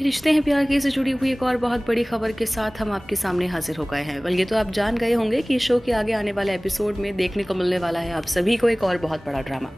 रिश्ते हैं प्यार के से जुड़ी हुई एक और बहुत बड़ी खबर के साथ हम आपके सामने हाजिर हो गए हैं। वेल ये तो आप जान गए होंगे कि शो के आगे आने वाले एपिसोड में देखने को मिलने वाला है आप सभी को एक और बहुत बड़ा ड्रामा,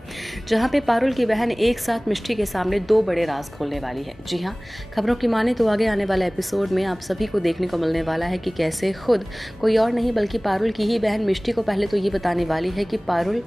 जहाँ पे पारुल की बहन एक साथ मिष्टी के सामने दो बड़े राज खोलने वाली है। जी हाँ खबरों की माने तो आगे आने वाले एपिसोड में आप सभी को देखने को मिलने वाला है कि कैसे खुद कोई और नहीं, बल्कि पारुल की ही बहन मिष्टी को पहले तो ये बताने वाली है कि पारुल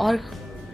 और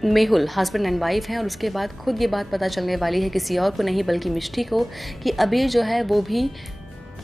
मेहुल हस्बैंड एंड वाइफ हैं और उसके बाद खुद ये बात पता चलने वाली है किसी और को नहीं बल्कि मिष्टी को कि अबीर जो है वो भी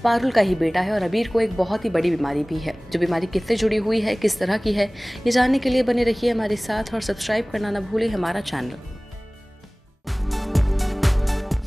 पारुल का ही बेटा है और अबीर को एक बहुत ही बड़ी बीमारी भी है जो बीमारी किससे जुड़ी हुई है किस तरह की है ये जानने के लिए बने रहिए हमारे साथ और सब्सक्राइब करना ना भूलें हमारा channel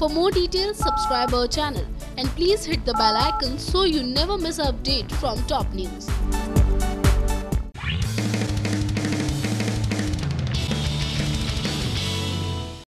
more details, subscribe our channel and please hit the bell icon so you never miss an update from top news.